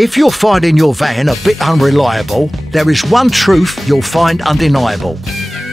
If you're finding your van a bit unreliable, there is one truth you'll find undeniable.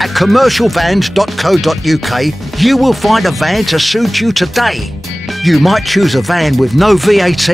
At commercialvans.co.uk, you will find a van to suit you today. You might choose a van with no VAT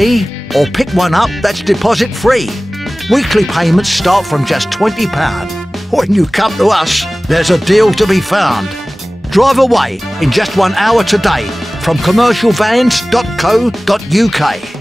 or pick one up that's deposit free. Weekly payments start from just £20. When you come to us, there's a deal to be found. Drive away in just one hour today from commercialvans.co.uk.